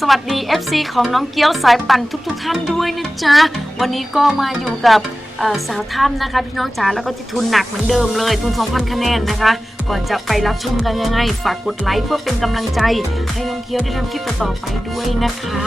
สวัสดี FC ของน้องเกี้ยวสายปั่นทุกๆทท่านด้วยนะจ๊ะ วันนี้ก็มาอยู่กับเอ่อสาวถ้ำนะคะ พี่น้องจ๋าแล้วก็ที่ทุนหนักเหมือนเดิมเลยทุน 2,000 คะแนนนะคะ ก่อนจะไปรับชมกันยังไง ฝากกดไลค์เพื่อเป็นกำลังใจ ให้น้องเกี้ยวได้ทำคลิปต่อๆไปด้วยนะคะ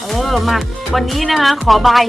เออมา วันนี้นะคะขอบาย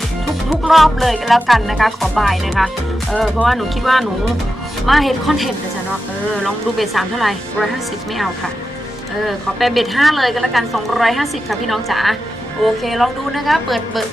ทุกๆรอบเลยกันแล้วกันนะคะ ขอบายนะคะเออเพราะว่าหนูคิดว่าหนูมาเห็นคอนเทนต์นะจ๊ะเนาะเออลองดูเบสสามเท่าไหร่ร้อยห้าสิบไม่เอาค่ะ เออขอแปลเบ็ดห้าเลยก็แล้วกัน 250 ค่ะพี่น้องจ๋าโอเคลองดูนะคะเปิดเปิด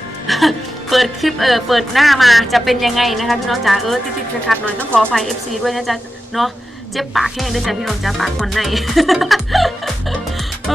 เปิดคลิปเออเปิดหน้ามาจะเป็นยังไงนะคะพี่น้องจ๋าเออติดติดขัดหน่อยต้องขออภัย FC ด้วยนะจ๊ะเนาะเจ็บปากแห้งด้วยจ้ะพี่น้องจ๋าปากคนในเอ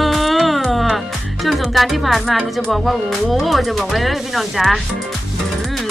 อช่วงสงการที่ผ่านมาหนูจะบอกว่าโอ้จะบอกไว้เลยพี่น้องจ๋า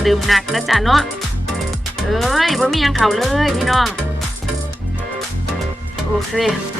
ดื่มหนักนะจ๊ะเนาะเอ้ยพ่มียังเข่าเลยพี่น้องโอเค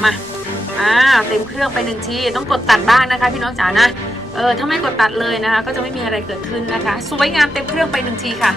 มา อ่าเต็มเครื่องไปหนึ่งทีต้องกดตัดบ้างนะคะ พี่น้องจ๋านะเออถ้าไม่กดตัดเลยนะคะ ก็จะไม่มีอะไรเกิดขึ้นนะคะ สวยงามเต็มเครื่องไปหนึ่งทีค่ะ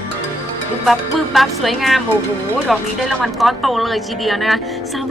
บึบบับบึบบับสวยงามโอ้โหดอกนี้ได้รางวัลก้อนโตเลยทีเดียวนะคะ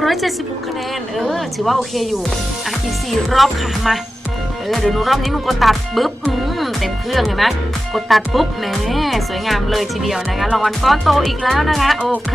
376คะแนนเออถือว่าโอเคอยู่อะอีกสี่รอบค่ะมาเออเดี๋ยวหนูรอบนี้หนูกดตัดบึ๊บอืมเต็มเครื่องเห็นไหมกดตัดปุ๊บแหมสวยงามเลยทีเดียวนะคะรางวัลก้อนโตอีกแล้วนะคะ โอเค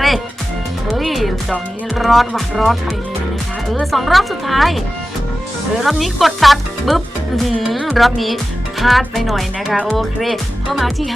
เฮ้ยดอกนี้รอดว่ะรอดไปเล ออสองรอบสุดท้ายเออรอบนี้กดตัดปึ๊บรอบนี้พลาดไปหน่อยนะคะ โอเคเพิ่มมาที่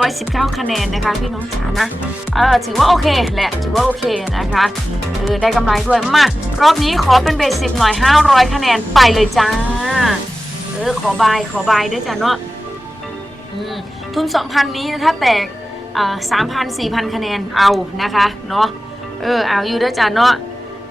519 คะแนนนะคะพี่น้องจ๋านะเออถือว่าโอเคแหละถือว่าโอเคนะคะเออได้กำไรด้วยมารอบนี้ขอเป็นเบสิกหน่อย 500 คะแนนไปเลยจ้าเออขอบายขอบายด้วยจ้ะเนาะอืมทุน 2,000 นี้นะถ้าแตกสามพันสี่พันคะแนนเอานะคะเนาะเออเอาอยู่ด้อจ้าเนาะ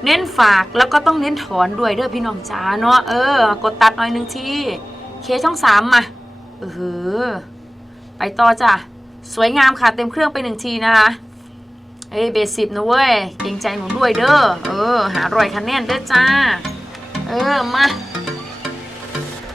เน้นฝากแล้วก็ต้องเน้นถอนด้วยเด้อพี่น้องจ๋าเนาะเออ กดตัดหน่อยหนึ่งทีเคช่องสามมาเออไปต่อจ้ะสวยงามค่ะเต็มเครื่องไปหนึ่งทีนะคะเอ้เบสิบนะเว้ยเกรงใจหนูด้วยเด้อเออ หารอยคะแนนเด้อจ้า เออมา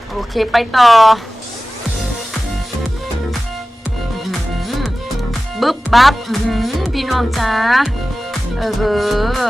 โอเคไปต่อบึ๊บบับพี่น้องจ้าเออ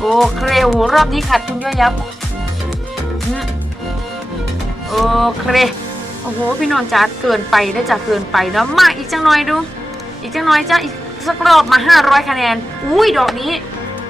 โอเคโหรอบนี้ขาดทุนเยอยยับโอเคโอ้โหพี่น้องจ้าเกินไปได้จ้ะเกินไปเนาะมาอีกจังหน่อยดู อีกจังหน่อยจ้าอีกสักรอบมา 500 คะแนน อุ้ยดอกนี้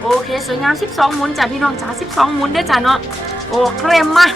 โอเค สวยงาม 12หมุนจ้ะพี่น้องจ้า12หมุนได้จ้ะเนาะโอเคมา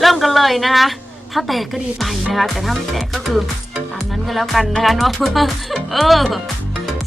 เริ่มกันเลยนะคะ ถ้าแตกก็ดีไปนะคะ แต่ถ้าไม่แตกก็คือตามนั้นก็แล้วกันนะคะเนาะเออ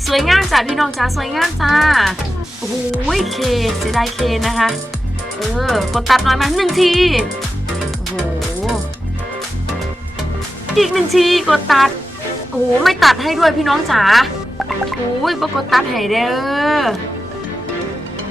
สวยงามจ้ะพี่น้องจ้าสวยงามจ้าโอ้โหเคเสียดายเคนะคะ เออกดตัดหน่อยมาหนึ่งทีโอ้โหอีกหนึ่งทีกดตัดโอ้โหไม่ตัดให้ด้วยพี่น้องจ๋าโอ้ยบกดตัดให้เด้อ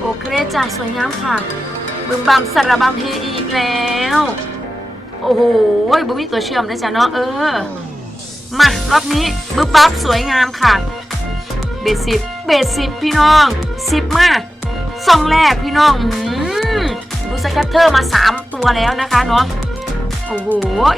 โอเคจ้ะสวยงามค่ะบึมบัมสระบัมเพอีกแล้ว โอ้โหบุมีตัวเชื่อมนะจ๊ะเนาะเออมารอบนี้บึ๊บปั๊บสวยงามค่ะ เบสสิบเบสสิบพี่น้องสิบมากซองแรกพี่น้องอดูสแคตเตอร์มา 3 ตัวแล้วนะคะเนาะโอ้โห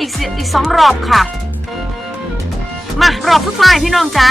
อีกอีกสองรอบค่ะ มารอบสุดท้ายพี่น้องจ้า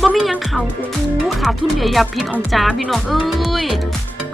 บ่มียังเขาโอ้โหขาทุนใหญ่ยับพี่น้องจ้าพี่น้องเอ้ย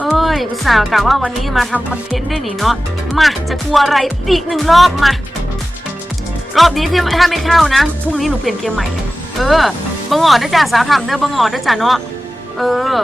เอ้ยอุตส่าห์กะว่าวันนี้มาทำคอนเทนต์ได้หนิเนาะมาจะกลัวอะไรอีกหนึ่งรอบมารอบนี้ที่ถ้าไม่เข้านะพรุ่งนี้หนูเปลี่ยนเกมใหม่เลยเออ บังออได้อจ้าสาวทำเด้อบังออได้อจ้าเนาะเออ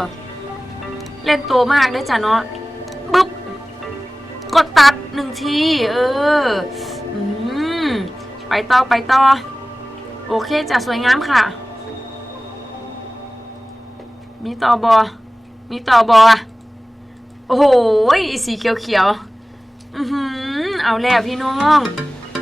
เล่นตัวมากได้อจ้าเนาะปึ๊บกดตัดหนึ่งที เออ อืม ไปต่อไปต่อ โอเคจ้ะสวยงามค่ะ มีต่อบอ มีต่อบอโอ้โหอีสีเขียวอือหือ เอาแล้วพี่น้อง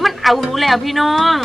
มันเอาหนูแล้วพี่น้อง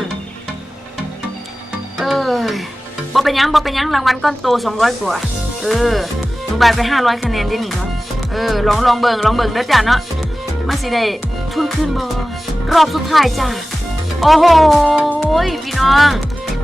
เออ บอเป็นยังบอเป็นยังรางวัลก้อนโต200กว่าเออหนูบายไป 500 คะแนนได้หนิเนาะเออลองลองเบิงลองเบิงเด้อจ้ะเนาะมันสิได้ทุนขึ้นบอรอบสุดท้ายจ้ะโอ้โหพี่น้อง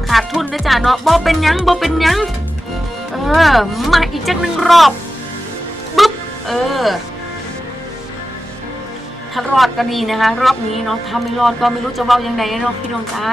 ขาดทุนเด้อจ้ะเนาะบอเป็นยังบอเป็นยังเออมาอีกจักหนึ่งรอบบึ๊บเออถ้ารอดก็ดีนะคะ รอบนี้เนาะถ้าไม่รอดก็ไม่รู้จะเว้ายังไงเนาะพี่น้องจ้า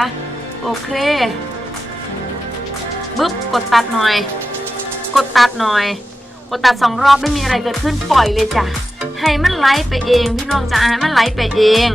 โอเค บึ๊บกดตัดหน่อย กดตัดหน่อย กดตัดสองรอบไม่มีอะไรเกิดขึ้นปล่อยเลยจ้ะให้มันไหลไปเองพี่น้องจ้ะให้มันไหลไปเอง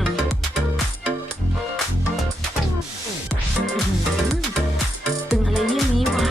ตึงอะไรเยี่ยงนี้วะ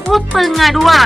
โคตรตึงอะดูอะ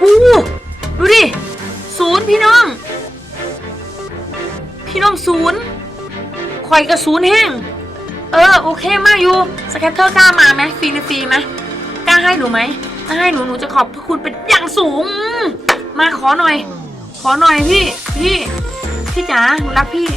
หูดูดิศูนย์พี่น้อง พี่น้องศูนย์คอยกับศูนย์แห้ง เออโอเคมากอยู่สแคตเตอร์กล้ามาไหมฟรีในฟรีไหมกล้าให้หนูไหมถ้าให้หนูหนูจะขอบพระคุณเป็นอย่างสูง มาขอหน่อย ขอหน่อยพี่พี่พี่จ๋าหนูรักพี่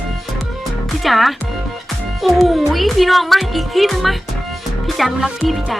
พี่จ๋าโอ้โหพี่น้องมาอีกที่หนึงมาพี่จ๋าหนูรักพี่พี่จ๋า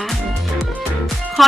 ขอ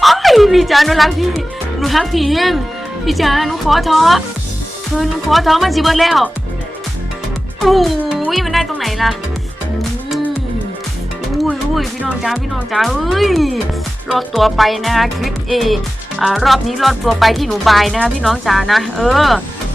โอ้ยพี่จ๋าหนูรักพี่หนูรักพี่แห้งพี่จ๋าหนูขอท้อคือหนูขอท้อมันสิเบิดแล้ว โอ้ยมันได้ตรงไหนล่ะอุ้ยอุ้ยพี่น้องจ้าพี่น้องจ้าเอ้ยรอดตัวไปนะคะคลิปเออ่ารอบนี้รอดตัวไปที่หนูบายนะคะพี่น้องจ๋านะเออ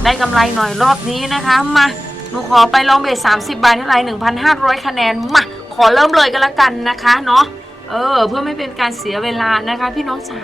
ได้กำไรหน่อยรอบนี้นะคะมาหนูขอไปลองเบส30บาทเท่าไหร่1,500คะแนนมาขอเริ่มเลยกันละกันนะคะเนาะเออ เพื่อไม่เป็นการเสียเวลานะคะ พี่น้องจ๋า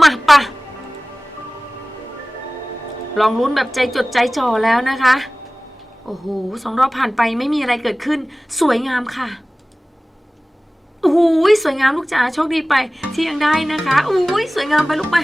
มาปะลองลุ้นแบบใจจดใจจ่อแล้วนะคะ โอ้โหสองรอบผ่านไปไม่มีอะไรเกิดขึ้น สวยงามค่ะโอ้โหสวยงามลูกจ๋าโชคดีไปที่ยังได้นะคะโอ้ยสวยงามไปลูกไป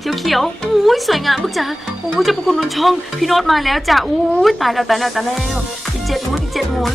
เขียวเขียวโอ้ยสวยงามลูกจ๋าโอ้ยเจะประคุณนนช่อง พี่โนตมาแล้วจ้ะโอ้ยตายแล้วตายแล้วตายแล้วอีกเจ็ดหมุนอีกเจ็ดหมุน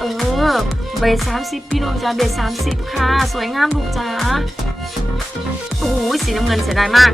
เออเบสสามสิบพี่โนตจ๋าเบสสามสิบค่ะ สวยงามลูกจ๋าโอ้ยสีน้ำเงินเสียดายมาก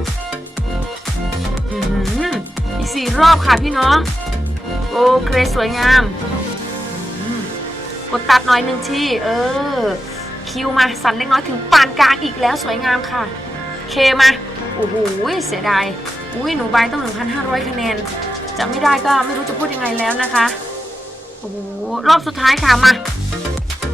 อือหืออีกสี่รอบค่ะพี่น้อง อเคสวยงามมกดตัดหน่อยหนึ่งที่ เออ คิวมาสั่นเล็กน้อยถึงปานกลางอีกแล้วสวยงามค่ะ เคมา โอ้โหเสียดาย อุ้ยหนูใบต้อง 1,500 คะแนน จะไม่ได้ก็ไม่รู้จะพูดยังไงแล้วนะคะ โอ้โห รอบสุดท้ายค่ะมา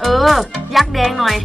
เออ ยักษ์แดงหน่อย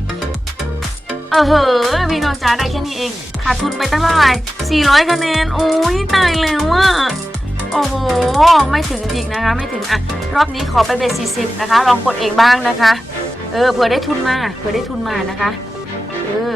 เออเหอะพี่น้องจ๋าได้แค่นี้เอง ขาดทุนไปตั้งเท่าไหร่400 คะแนน โอ้ยตายแล้วอะ โอ้โห ไม่ถึงอีกนะคะ ไม่ถึงอะ รอบนี้ขอไปเบส40นะคะ ลองกดเองบ้างนะคะ เออ เผื่อได้ทุนมา เผื่อได้ทุนมานะคะ เออ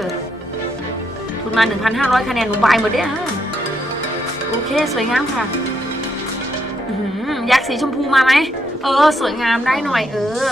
ทุนมา 1,500 คะแนนหนูบายหมดเลยอะโอเค สวยงามค่ะอื้อยักษ์สีชมพูมาไหม เออ สวยงามได้หน่อย เออ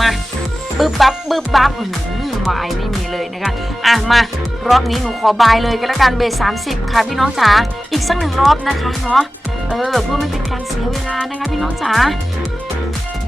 มาบึบบับบึบบับหือวายไม่มีเลยนะคะ อะ มารอบนี้หนูขอบายเลยก็แล้วกันเบส30ค่ะพี่น้องจ๋า อีกสักหนึ่งรอบนะคะเนาะ เออเพื่อไม่เป็นการเสียเวลานะคะพี่น้องจ๋า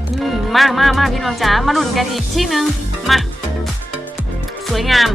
อืมมามามาพี่น้องจ๋ามาดุนกันอีกที่หนึ่งมาสวยงาม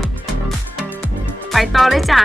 ไปต่อเลยจ้ะ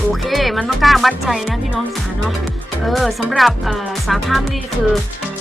โอเค มันต้องกล้าบัดใจนะพี่น้องจ๋าเนาะเออสำหรับออสาวถ้ำนี่คือ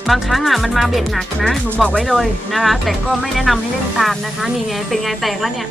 บางครั้งอะมันมาเบ็ดหนักนะหนูบอกไว้เลยนะคะ แต่ก็ไม่แนะนำให้เล่นตามนะคะ นี่ไงเป็นไงแตกแล้วเนี่ย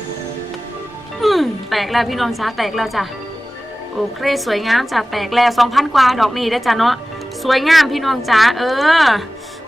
อืมแตกแล้วพี่น้องจ๋าแตกแล้วจ้ะ โอเคสวยงามจ้ะแตกแล้ว2,000กว่าดอกนี่ได้จ้ะเนาะสวยงามพี่น้องจ๋าเออ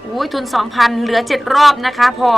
อุ้ยทุน2,000เหลือ7รอบนะคะ พอ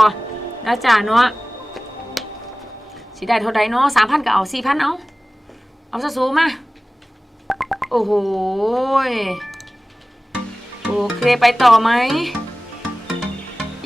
แล้วจ้ะเนาะสิได้เท่าใดเนาะ3,000ก็เอา4,000เอาเอาซะสูงมาโอ้โหโอเคไปต่อไหม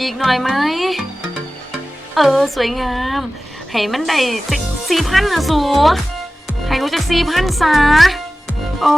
อีกหน่อยไหม เออ สวยงาม ให้มันได้สี่พันนะสู ให้รู้จากสี่พันซาโอ้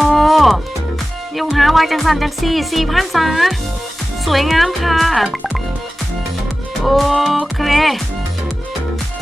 เดี๋ยวหาวายจังสันจังสี่สี่พันซาสวยงามค่ะ โอเค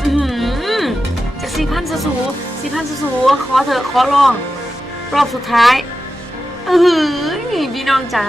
อือหือจากสี่พันสูสี่พันสูขอเถอะขอลอง รอบสุดท้ายเออพี่น้องจ๋า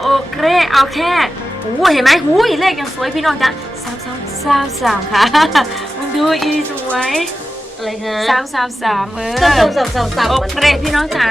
โอเคเอาแค่โอ้เห็นไหมหูยเลขยังสวยพี่น้องจ๋าสามสามสามสามค่ะมันดูอีสวย อะไรฮะสามสามสามเออสับสับสับสับโอเคพี่น้องจ๋า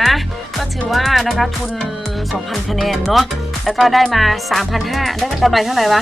ก็ถือว่านะคะทุน 2,000 คะแนนเนาะแล้วก็ได้มา 3,500 ได้กำไรเท่าไหร่วะ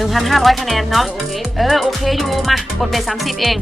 1,500 คะแนนเนาะโอเคเออโอเคอยู่มากดเบส30 เอง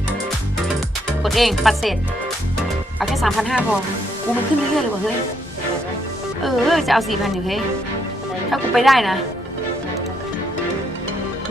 กดเองปัดเศษเอาแค่ 3,500 พอกูมันขึ้นเรื่อยๆเลยว่ะเฮ้ยเออจะเอา 4,000 อยู่เฮ้ยถ้ากูไปได้นะ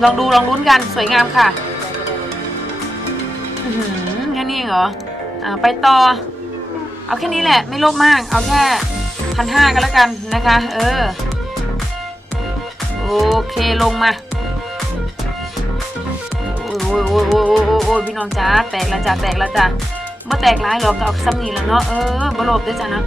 ลองดูลองลุ้นกันสวยงามค่ะ อือหือแค่ นี้เองเหรออ่าไปต่อ เอาแค่นี้แหละไม่โลภมาก เอาแค่พันห้าก็แล้วกันนะคะ เออ โอเคลงมาโอ้ยโอ้ยโอ้ยโอ้ยโอ้ยโอ้ยพี่น้องจ้าแตกและจ้าแตกและจ้าบ่อแตกร้ายหรอกก็เอาซ้ำนี่แล้วเนาะเออบ่ลภด้วยจ้ะเนะ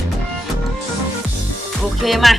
โอเคมา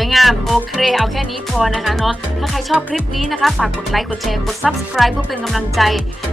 วยงาม โอเค เอาแค่นี้พอนะคะเนาะถ้าใครชอบคลิปนี้นะคะ ฝากกดไลค์ กดแชร์ กด subscribe เพื่อเป็นกำลังใจ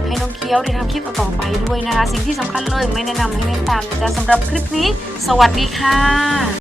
ให้น้องเคี้ยวได้ทำคลิปต่อไปด้วยนะคะ สิ่งที่สำคัญเลยไม่แนะนำให้เล่นตามนะจ๊ะสำหรับคลิปนี้ สวัสดีค่ะ